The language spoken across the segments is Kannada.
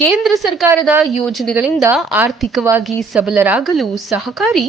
ಕೇಂದ್ರ ಸರ್ಕಾರದ ಯೋಜನೆಗಳಿಂದ ಆರ್ಥಿಕವಾಗಿ ಸಬಲರಾಗಲು ಸಹಕಾರಿ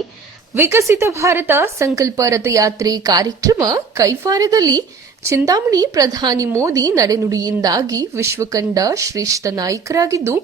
ವಿಕಸಿತ ಭಾರತ ಸಂಕಲ್ಪ ರಥಯಾತ್ರೆ ಕಾರ್ಯಕ್ರಮ ಕೈವಾರದಲ್ಲಿ ಚಿಂತಾಮಣಿ ಪ್ರಧಾನಿ ಮೋದಿ ನಡೆನುಡಿಯಿಂದಾಗಿ ವಿಶ್ವಕಂಡ ಶ್ರೇಷ್ಠ ನಾಯಕರಾಗಿದ್ದು,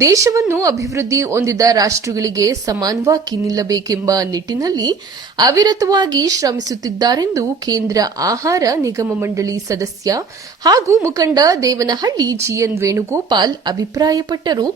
ದೇಶವನ್ನು ಅಭಿವೃದ್ಧಿ ಹೊಂದಿದ ರಾಷ್ಟ್ರಗಳಿಗೆ ಸಮಾನವಾಗಿ ನಿಲ್ಲಬೇಕೆಂಬ ನಿಟ್ಟಿನಲ್ಲಿ ಅವಿರತವಾಗಿ ಶ್ರಮಿಸುತ್ತಿದ್ದಾರೆಂದು ಕೇಂದ್ರ ಆಹಾರ ನಿಗಮ ಮಂಡಳಿ ಸದಸ್ಯ ಹಾಗೂ ಮುಖಂಡ ದೇವನಹಳ್ಳಿ ಜಿಎನ್ ವೇಣುಗೋಪಾಲ್ ಅಭಿಪ್ರಾಯಪಟ್ಟರು.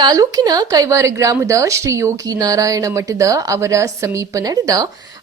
ತಾಲೂಕಿನ ಕೈವಾರ ಗ್ರಾಮದ ಶ್ರೀ ಯೋಗಿ ನಾರಾಯಣ ಮಠದ ಅವರ ಸಮೀಪ ನಡೆದ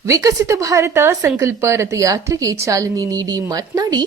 ವಿಕಸಿತ ಭಾರತ ಸಂಕಲ್ಪ ರಥಯಾತ್ರೆಗೆ ಚಾಲನೆ ನೀಡಿ ಮಾತನಾಡಿ,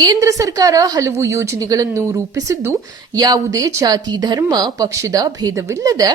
ಕೇಂದ್ರ ಸರ್ಕಾರ ಹಲವು ಯೋಜನೆಗಳನ್ನು ರೂಪಿಸಿದ್ದು, ಯಾವುದೇ ಜಾತಿ, ಧರ್ಮ, ಪಕ್ಷದ ಭೇದವಿಲ್ಲದೆ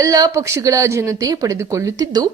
ಎಲ್ಲ ಪಕ್ಷಗಳ ಜನತೆ ಪಡೆದುಕೊಳ್ಳುತ್ತಿದ್ದು,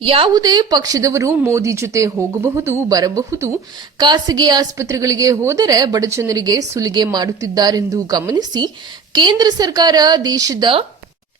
ಯಾವುದೇ ಪಕ್ಷದವರು ಮೋದಿ ಜೊತೆ ಹೋಗಬಹುದು, ಬರಬಹುದು, ಖಾಸಗಿ ಆಸ್ಪತ್ರೆಗಳಿಗೆ ಹೋದರೆ ಬಡಜನರಿಗೆ ಸುಲಿಗೆ ಮಾಡುತ್ತಿದ್ದಾರೆಂದು ಗಮನಿಸಿ ಕೇಂದ್ರ ಸರ್ಕಾರ ದೇಶದ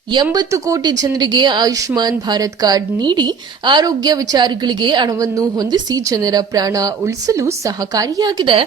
ಎಂಬತ್ತು ಕೋಟಿ ಜನರಿಗೆ ಆಯುಷ್ಮಾನ್ ಭಾರತ್ ಕಾರ್ಡ್ ನೀಡಿ ಆರೋಗ್ಯ ವಿಚಾರಗಳಿಗೆ ಹಣವನ್ನು ಹೊಂದಿಸಿ ಜನರ ಪ್ರಾಣ ಉಳಿಸಲು ಸಹಕಾರಿಯಾಗಿದೆ.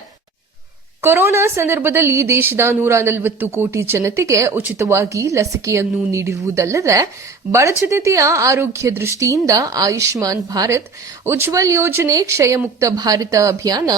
ಕೊರೋನಾ ಸಂದರ್ಭದಲ್ಲಿ ದೇಶದ ನೂರ ನಲವತ್ತು ಕೋಟಿ ಜನತೆಗೆ ಉಚಿತವಾಗಿ ಲಸಿಕೆಯನ್ನು ನೀಡಿರುವುದಲ್ಲದೆ, ಬಡಜನತೆಯ ಆರೋಗ್ಯ ದೃಷ್ಟಿಯಿಂದ ಆಯುಷ್ಮಾನ್ ಭಾರತ್ ಉಜ್ವಲ್ ಯೋಜನೆ ಕ್ಷಯಮುಕ್ತ ಭಾರತ ಅಭಿಯಾನ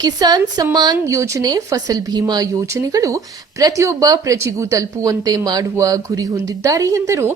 ಕಿಸಾನ್ ಸಮ್ಮಾನ್ ಯೋಜನೆ, ಫಸಲ್ ಭೀಮಾ ಯೋಜನೆಗಳು ಪ್ರತಿಯೊಬ್ಬ ಪ್ರಜೆಗೂ ತಲುಪುವಂತೆ ಮಾಡುವ ಗುರಿ ಹೊಂದಿದ್ದಾರೆ ಎಂದರು.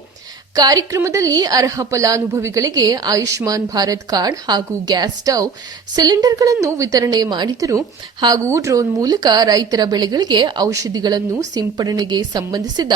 ಕಾರ್ಯಕ್ರಮದಲ್ಲಿ ಅರ್ಹ ಫಲಾನುಭವಿಗಳಿಗೆ ಆಯುಷ್ಮಾನ್ ಭಾರತ್ ಕಾರ್ಡ್ ಹಾಗೂ ಗ್ಯಾಸ್ ಸ್ಟವ್ ಸಿಲಿಂಡರ್ಗಳನ್ನು ವಿತರಣೆ ಮಾಡಿದರು. ಹಾಗೂ ಡ್ರೋನ್ ಮೂಲಕ ರೈತರ ಬೆಳೆಗಳಿಗೆ ಔಷಧಿಗಳನ್ನು ಸಿಂಪಡಣೆಗೆ ಸಂಬಂಧಿಸಿದ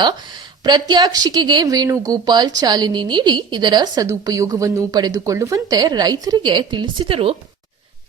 ಪ್ರತ್ಯಾಕ್ಷಿಕೆಗೆ ವೇಣುಗೋಪಾಲ್ ಚಾಲನೆ ನೀಡಿ ಇದರ ಸದುಪಯೋಗವನ್ನು ಪಡೆದುಕೊಳ್ಳುವಂತೆ ರೈತರಿಗೆ ತಿಳಿಸಿದರು.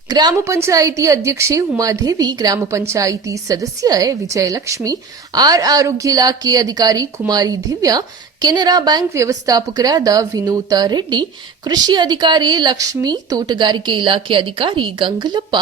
ಗ್ರಾಮ ಪಂಚಾಯಿತಿ ಅಧ್ಯಕ್ಷೆ ಉಮಾದೇವಿ, ಗ್ರಾಮ ಪಂಚಾಯಿತಿ ಸದಸ್ಯ ವಿಜಯಲಕ್ಷ್ಮಿ, ಆರ್ ಆರೋಗ್ಯ ಇಲಾಖೆ ಅಧಿಕಾರಿ ಕುಮಾರಿ ದಿವ್ಯಾ, ಕೆನರಾ ಬ್ಯಾಂಕ್ ವ್ಯವಸ್ಥಾಪಕರಾದ ವಿನೋತ ರೆಡ್ಡಿ, ಕೃಷಿ ಅಧಿಕಾರಿ ಲಕ್ಷ್ಮಿ, ತೋಟಗಾರಿಕೆ ಇಲಾಖೆ ಅಧಿಕಾರಿ ಗಂಗಲಪ್ಪ,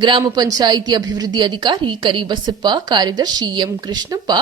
ಗ್ರಾಮ ಪಂಚಾಯಿತಿ ಅಭಿವೃದ್ಧಿ ಅಧಿಕಾರಿ ಕರಿಬಸಪ್ಪ, ಕಾರ್ಯದರ್ಶಿ ಎಂ ಕೃಷ್ಣಪ್ಪ,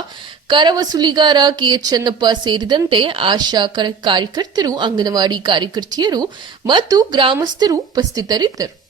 ಕರವಸುಲಿಗಾರ ವಸೂಲಿಗಾರ ಕೆಎಚ್ ಚೆನ್ನಪ್ಪ ಸೇರಿದಂತೆ ಆಶಾ ಕರ- ಕಾರ್ಯಕರ್ತರು, ಅಂಗನವಾಡಿ ಕಾರ್ಯಕರ್ತೆಯರು ಮತ್ತು ಗ್ರಾಮಸ್ಥರು ಉಪಸ್ಥಿತರಿದ್ದರು.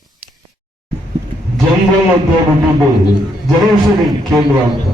ಜಂಗಲ್ ಅಂತ ಹೇಳ್ಬಿಟ್ಟಿದ್ದು ಜನೌಷಧಿ ಕೇಂದ್ರ ಅಂತ.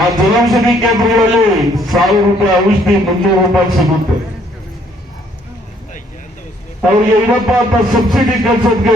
ಆ ಜನೌಷಧಿ ಕೇಂದ್ರಗಳಲ್ಲಿ ಸಾವಿರ ರೂಪಾಯಿ ಔಷಧಿ ಮುನ್ನೂರು ರೂಪಾಯಿ ಸಿಗುತ್ತೆ. ಅವ್ರಿಗೆ ಏನಪ್ಪ ಅಂತ ಸಬ್ಸಿಡಿ ಕಳ್ಸೋದಕ್ಕೆ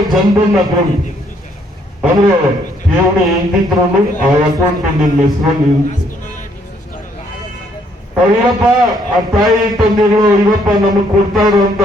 ಅಂದ್ರೆ ಠೇವಣಿ ಹೆಂಗಿದ್ರು ಆ ಅಕೌಂಟ್ ನಿಮ್ಮ ಹೆಸರಲ್ಲಿ ಅವ್ರಿಗಪ್ಪ ಆ ತಾಯಿ ತಂದೆಗಳು ಇವಪ್ಪ ನಮಗ್ ಕೊಡ್ತಾ ಇರುವಂತ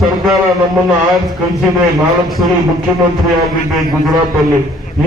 ಸರ್ಕಾರ ನಮ್ಮನ್ನ ಆರಿಸಿ ಕಳಿಸಿದೆ ನಾಲ್ಕು ಸರಿ ಮುಖ್ಯಮಂತ್ರಿ ಆಗಿದ್ದೆ ಗುಜರಾತ್ ಅಲ್ಲಿ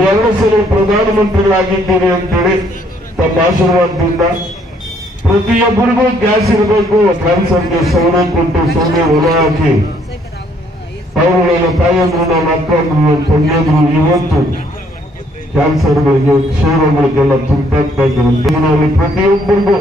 ಎರಡು ಸರಿ ಪ್ರಧಾನಮಂತ್ರಿಗಳಾಗಿದ್ದೀರಿ ಅಂತೇಳಿ ತಮ್ಮ ಆಶೀರ್ವಾದದಿಂದ ಪ್ರತಿಯೊಬ್ಬರಿಗೂ ಗ್ಯಾಸ್ ಇರಬೇಕು. ಕ್ಯಾನ್ಸರ್ಗೆ ಸೌದೆ ಕೊಟ್ಟು ಸೌದೆ ಹೊರ ಹಾಕಿ. ಅವುಗಳ ತಾಯಂದ್ರು ನನ್ನ ಅಕ್ಕಂದ್ರು ತಂದೆಯಂದ್ರು ಇವತ್ತು ಕ್ಯಾನ್ಸರ್ಗಳಿಗೆ ಕ್ಷೀರಗಳಿಗೆಲ್ಲ ತುಂಬಾಗ್ತಾ ಇದ್ದಾರೆ ದಿನದಲ್ಲಿ ಪ್ರತಿಯೊಬ್ಬರಿಗೂ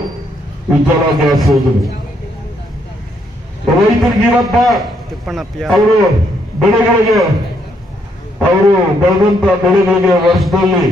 ಉಜ್ವಲ ಗ್ಯಾಸ್ ಇದ್ರು ರೈತರಿಗಿರಪ್ಪ ತಿಪ್ಪಣ್ಣಪ್ಪ. ಅವರು ಅವರು ಬೆಳೆದಂತ ಬೆಳೆಗಳಿಗೆ ವರ್ಷದಲ್ಲಿ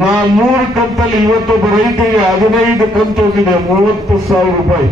ನಾ ನೂರು ಕಂತಲ್ಲಿ ಇವತ್ತೊಬ್ಬ ರೈತರಿಗೆ ಹದಿನೈದು ಕಂತು ಹೋಗಿದೆ, ಮೂವತ್ತು ಸಾವಿರ ರೂಪಾಯಿ.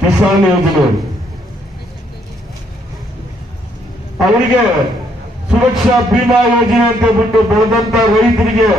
ಕಿಸಾನ್ ಯೋಜನೆ. ಅವರಿಗೆ ಸುರಕ್ಷಾ ಬೀಮಾ ಯೋಜನೆ ಅಂತ ಬಿಟ್ಟು ಬೆಳೆದಂತ ರೈತರಿಗೆ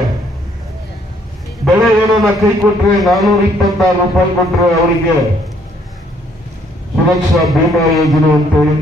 ಬೆಳೆ ಏನನ್ನ ಕೈ ಕೊಟ್ರೆ ನಾನೂರ ಇಪ್ಪತ್ತಾರು ರೂಪಾಯಿ ಕೊಟ್ರೆ ಅವರಿಗೆ ಸುರಕ್ಷಾ ಭೀಮಾ ಯೋಜನೆ ಅಂತೇಳಿ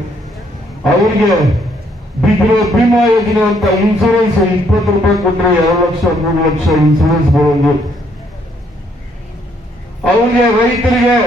ಅವರಿಗೆ ಬಿದ್ದಿರೋ ಭೀಮಾ ಯೋಜನೆ ಅಂತ ಇನ್ಸೂರೆನ್ಸ್ ಇಪ್ಪತ್ತು ರೂಪಾಯಿ ಕೊಟ್ಟರೆ ಎರಡು ಲಕ್ಷ, ಮೂರು ಲಕ್ಷ ಇನ್ಸೂರೆನ್ಸ್ ಬರೋದು. ಅವ್ರಿಗೆ ರೈತರಿಗೆ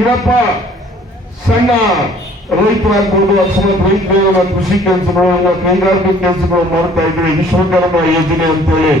ಇರಪ್ಪ ಸಣ್ಣ ರೈತರಾಗ್ಬೋದು ಅಕಸ್ಮಾತ್ ರೈತರು ಕೃಷಿ ಕೆಲಸಗಳು ಕೈಗಾರಿಕೆ ಕೆಲಸಗಳು ಮಾಡ್ತಾ ಇದ್ರೆ ವಿಶ್ವಕರ್ಮ ಯೋಜನೆ ಅಂತೇಳಿ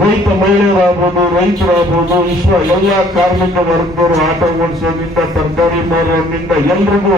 ರೈತ ಮಹಿಳೆಯರಾಗ್ಬೋದು, ರೈತರಾಗ್ಬೋದು, ವಿಶ್ವ ಎಲ್ಲ ಕಾರ್ಮಿಕ ವರ್ಗದವರು ಆಟೋ ಓಡಿಸೋದ್ರಿಂದ ತರಕಾರಿ ಮಾರೋದ್ರಿಂದ ಎಲ್ರಿಗೂ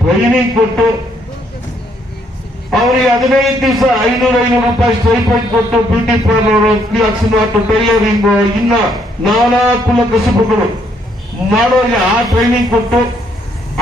ಟ್ರೈನಿಂಗ್ ಕೊಟ್ಟು ಅವರಿಗೆ ಹದಿನೈದು ದಿವಸ ಐನೂರ, ಐನೂರು ರೂಪಾಯಿ ಸ್ಟೈಪೆಂಡ್ ಕೊಟ್ಟು ಬ್ಯೂಟಿ ಪಾರ್ಲರ್ ಅಕಸ್ಮಾತ್ ಟೈಲರಿಂಗ್ ಇನ್ನ ನಾನಾ ಕುಲ ಕಸುಬುಗಳು ಮಾಡೋರಿಗೆ ಆ ಟ್ರೈನಿಂಗ್ ಕೊಟ್ಟು,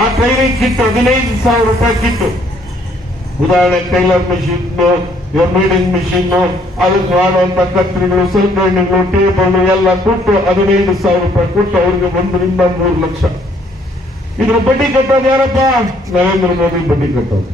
ಆ ಟ್ರೈನಿಂಗ್ ಕಿಟ್ ಹದಿನೈದು ಸಾವಿರ ರೂಪಾಯಿ ಕಿಟ್ಟು. ಉದಾಹರಣೆ ಟೈಲರ್ ಮಿಷಿನ್ ಎಂಬ್ರಾಯ್ಡಿಂಗ್ ಮಿಷಿನ್ ಅದಕ್ಕೆ ಮಾಡುವಂತ ಕತ್ರಿಗಳು ಸಲಕರಣೆಗಳು ಟೇಬಲ್ ಎಲ್ಲ ಕೊಟ್ಟು ಹದಿನೈದು ಸಾವಿರ ರೂಪಾಯಿ ಕೊಟ್ಟು ಅವ್ರಿಗೆ ಒಂದರಿಂದ ಮೂರು ಲಕ್ಷ. ಇದ್ರ ಬಡ್ಡಿ ಕಟ್ಟೋದು ಯಾರಪ್ಪ? ನರೇಂದ್ರ ಮೋದಿ ಬಡ್ಡಿ ಕಟ್ಟೋದು.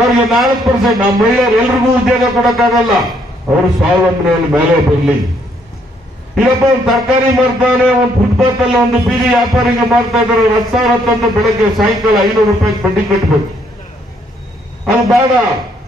ಅವ್ರಿಗೆ ನಾಲ್ಕು ಪರ್ಸೆಂಟ್ ನಮ್ಮ ಮಹಿಳೆಯರು ಎಲ್ರಿಗೂ ಉದ್ಯೋಗ ಕೊಡಕ್ಕಾಗಲ್ಲ. ಅವರು ಸ್ವಾವಲಂಬನೆಯಲ್ಲಿ ಮೇಲೆ ಬರಲಿ. ಇಲ್ಲಪ್ಪ, ಒಂದು ತರಕಾರಿ ಮಾರ್ತಾನೆ, ಒಂದು ಫುಟ್ಪಾತ್ ಅಲ್ಲಿ ಒಂದು ಬೀದಿ ವ್ಯಾಪಾರಿಗೆ ಮಾಡ್ತಾ ಇದ್ದಾರೆ. ಹತ್ತು ಸಾವಿರ ತಂದು ಬೆಳಗ್ಗೆ ಸಾಯಂಕಾಲ ಐನೂರು ರೂಪಾಯಿ ಬಡ್ಡಿ ಕಟ್ಟಬೇಕು ಅದು ಬೇಡ.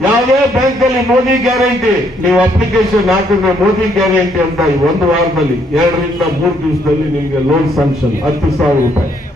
ಯಾವುದೇ ಬ್ಯಾಂಕ್ ಅಲ್ಲಿ ಮೋದಿ ಗ್ಯಾರಂಟಿ, ನೀವು ಅಪ್ಲಿಕೇಶನ್ ಹಾಕಿದ್ರೆ ಮೋದಿ ಗ್ಯಾರಂಟಿ ಅಂತ ಒಂದು ವಾರದಲ್ಲಿ, ಎರಡರಿಂದ ಮೂರು ದಿವಸದಲ್ಲಿ ನಿಮಗೆ ಲೋನ್ ಸ್ಯಾಂಕ್ಷನ್ ಹತ್ತು ಸಾವಿರ ರೂಪಾಯಿ.